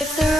If the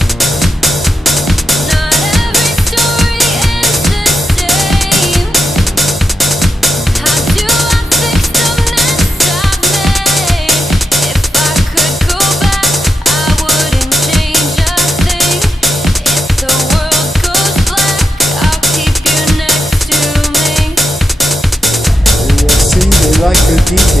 like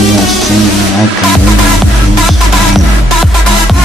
a DJ, you're singing like a song,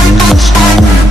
this the song.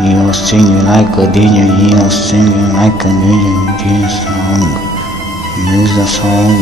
Song. You're singing like a DJ, you're singing like a DJ, this song. Use the song.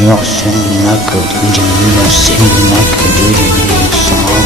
You're singing like a DJ, you're singing like a DJ, this song.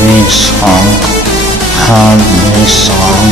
This song. Have this song.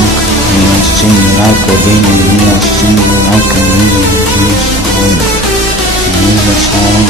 You're singing like a DJ, you're singing like a DJ, this song. Use the song.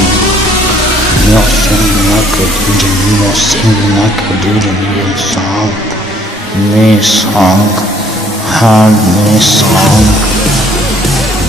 You're singing like a DJ, you're singing like a DJ, this song. This song. Have this song.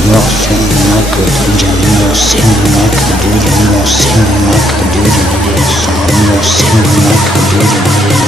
You're singing like a DJ, you're singing like a DJ, you're singing like a DJ, this song. You're singing like a DJ,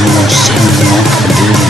you're singing like a DJ,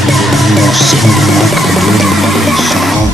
you're singing like a DJ, song.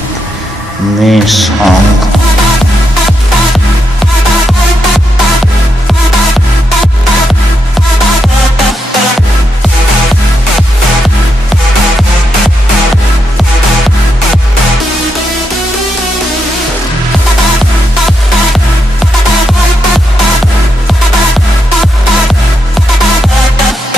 This song.